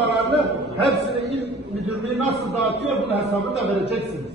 pusulalarını hepsini il müdürlüğü nasıl dağıtıyor bunun hesabını da vereceksiniz.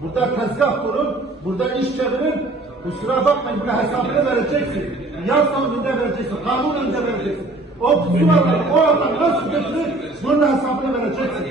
Burada tezgah kurun, burada iş çevirin. Kusura bakmayın bunun hesabını vereceksin. Yasa önünde vereceksin, kanun önünde vereceksin. O pusulaları o adam nasıl götürür bunun hesabını vereceksin.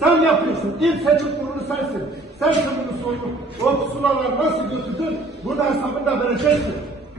Sen yapıyorsun. İlk seçim kurulu sensin. Sen bunu soydun. O pusulalar nasıl götürdün bunun hesabını da vereceksin.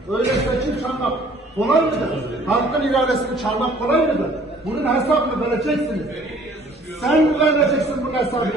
Öyle seçim çalmak kolay mıdır? Halkın iradesini çalmak kolay mıdır? Bunun hesabını vereceksiniz. Sen vereceksin bunun hesabını.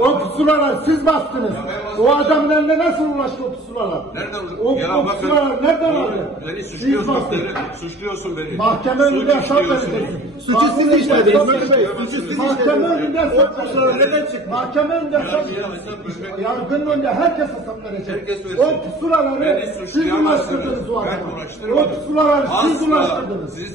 O pusulalar siz bastınız. O adamın eline nasıl ulaştı o? Nereden O, Ya o bakın, pusulalar nereden aldı? Beni Siz suçluyorsun, bastınız. beni, suçluyorsun beni. Mahkeme önünde hesap vereceksin. Suçu siz işlediniz. Mahkeme Suçu siz Mahkeme önünde hesap pusula neden vereceksin. çıktı? Mahkeme önünde hesap vermek- Yargının önünde herkes hesap verecek. O pusulaları siz ulaştırdınız o adama. O pusulaları siz ulaştırdınız. Sizin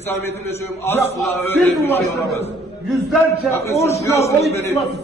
zahmetinle söylüyorum asla öyle bir şey olamaz. Yüzlerce Bakın suçluyorsunuz oy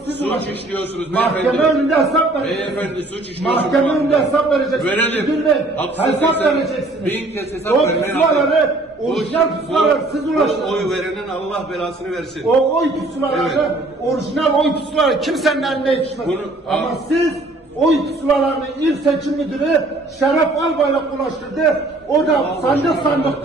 siz Suç işliyorsunuz Mahkeme beyefendi. önünde hesap vereceksiniz. Beyefendi suç işliyorsunuz. Mahkeme önünde hesap vereceksiniz. Verelim. Bey, Haksızlık hesap sen vereceksiniz. bin kez hesap o vermeye hazır. orijinal bu- siz bu ulaştırdınız. Oy verenin Allah belasını versin. O oy pusulaları, Evet. orijinal oy pusulaları kimsenin eline yetişmez. Bunu- Ama siz oy pusulalarını il seçim müdürü Şeref Albayrak ulaştırdı. O da sandık sandık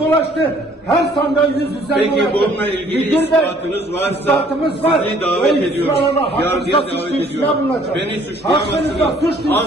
dolaştı. Her sandığa yüz yüzden Peki ulaştı. bununla ilgili Müdür ispatınız varsa ispatımız var. sizi davet Oy ediyoruz. Yargıya davet ediyorum. Beni suçlayamazsınız.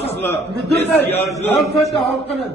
Asla. Müdür bey, yargı- hanımefendi halkının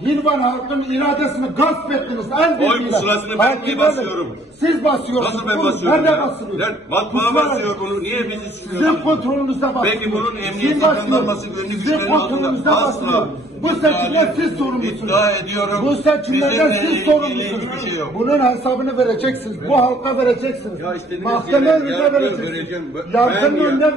Hilvan halkının iradesini gasp ettiniz. El Oy birliğiyle. pusulasını ben niye basıyorum? Siz basıyorsunuz. Nasıl ben basıyorum Nerede basılıyor? Nerede? Matbaa basıyor bunu. Niye bizi Sizin suçluyorsunuz? kontrolünüzde basıyor. Peki bunun basıyorsunuz. jandarması güvenlik Sizin güçlerinin altında asla. Bu seçimler siz sorumlusunuz. İddia ediyorum. Bu seçimlerden siz sorumlusunuz. şey yok. Bunun hesabını vereceksiniz. Bu halka vereceksiniz. Ya istediğiniz Mahkeme yargı vereceksiniz. Yargının önünde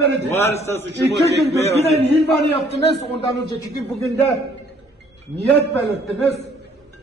vereceksiniz. varsa suçumu İki gündür çekmeye hazırım. hilvanı yaptınız. Ondan önceki gün bugün de niyet belirttiniz.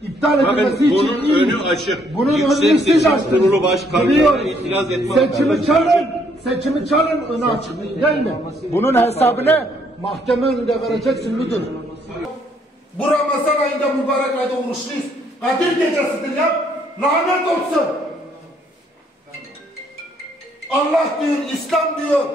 İptal Bakın edilmesi için bunun önü açık. Bunun Yüksek önünü siz açtınız. Kurulu başkanlığına Biliyorum. itiraz etmem. Seçimi çalın. Seçimi çalın önü açık. Değil mi? Bunun hesabını mahkeme önünde vereceksin müdür. Bu Ramazan ayında mübarek ayda oruçluyuz. Kadir gecesidir ya. Lanet olsun. Allah diyor, İslam diyor,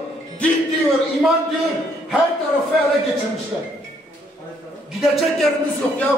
din diyor, iman diyor. Her tarafı ele geçirmişler. Gidecek yerimiz yok ya.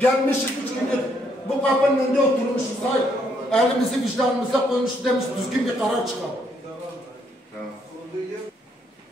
Gelmişiz üç gündür. Bu kapının önünde oturmuşuz. Hayır. Elimizi vicdanımıza koymuşuz demiş düzgün bir karar çıkar.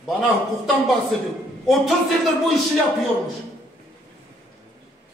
Bana hukuktan bahsediyor. 30 yıldır bu işi yapıyormuş.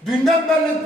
Dünden beri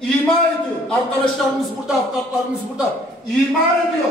ima ediyor. Arkadaşlarımız burada, avukatlarımız burada. İma ediyor.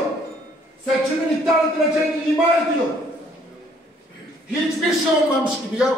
Seçimin iptal edileceğini ima ediyor. Hiçbir şey olmamış gibi ya.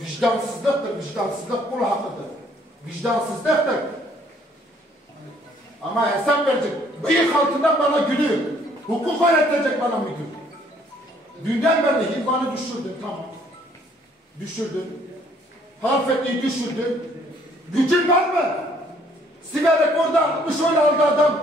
Vicdansızlıktır, vicdansızlık kul hakkıdır. Vicdansızlıktır. Ama hesap verecek. Bıyık altından bana gülüyor. Hukuk öğretecek bana müdür. Dünden beri hilvanı düşürdün tamam. Düşürdün. Halfetliği düşürdün. Gücün var mı? Siverek orada 60 öyle aldı adam.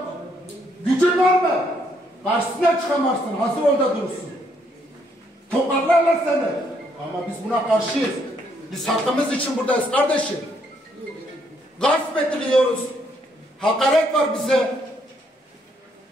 Gücün var mı? Karşısına çıkamazsın. Hazır orada durursun. Toparlarlar seni. Ama biz buna karşıyız. Biz hakkımız için buradayız kardeşim. Gasp ediliyoruz. Hakaret var bize.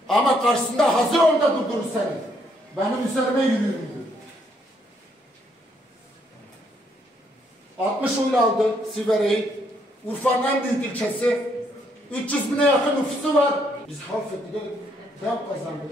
Ama karşısında hazır orada durdurur seni. Benim üzerime diyor. 60 oyla aldı Sivere'yi. Urfa'nın en büyük ilçesi. 300 bine yakın nüfusu var. Biz Halfeti'de dev kazandık.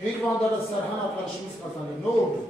Heyvan'da da Serhan arkadaşımız kazandı. Ne oldu?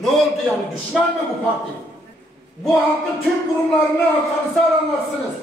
ne oldu yani? Düşman mı bu parti? Bu halkın tüm kurumlarını arkanıza alamazsınız.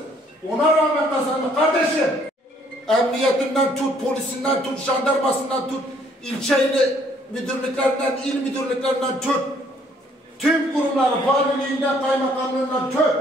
Ona rağmen kazandık kardeşim. Emniyetinden tut, polisinden tut, jandarmasından tut, ilçe ili müdürlüklerinden, il müdürlüklerinden tut. Tüm kurumları valiliğinden, kaymakamlığından tut.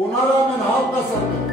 Ona rağmen halk kazandı.